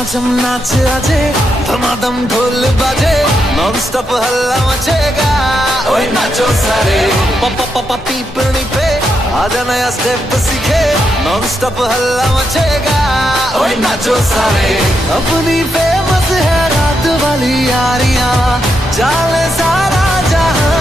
झमाझम नाच आजे, धमाधम ढोल बाजे नॉन स्टॉप हल्ला मचेगा। ओए नाचो सारे। पापा पापा पीपनी पे, आजा नया स्टेप सीखे। नॉन स्टॉप हल्ला मचेगा। ओए नाचो सारे। अपनी फ़ेमस है रात वाली यारियाँ चाले सारा जहाँ।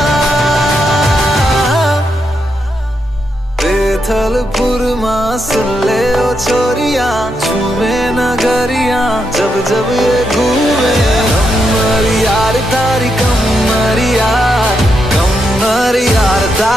बेथलपुर माँ सुन ले ओ छोरिया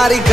यार तारी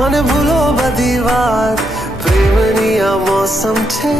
અને ભૂલો બધી વાત પ્રેમની આ મોસમ છે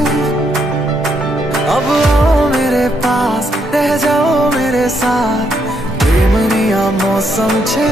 અબ આવો મેરે પાસ રહ જાઓ મેરે સાથ પ્રેમની આ મોસમ છે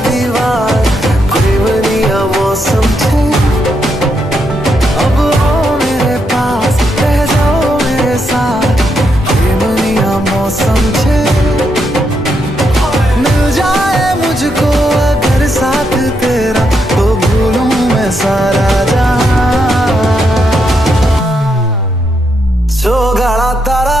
जो गाड़ा तारा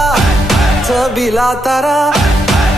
छबीला तारा,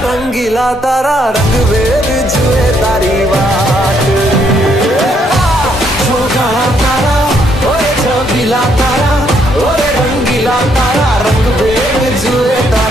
रंगीला तारा, रंग वेर जुए तारी बात जो गाड़ा तारा, ओए छबीला तारा, ओए रंगीला तारा, रंग वेर जुए तारी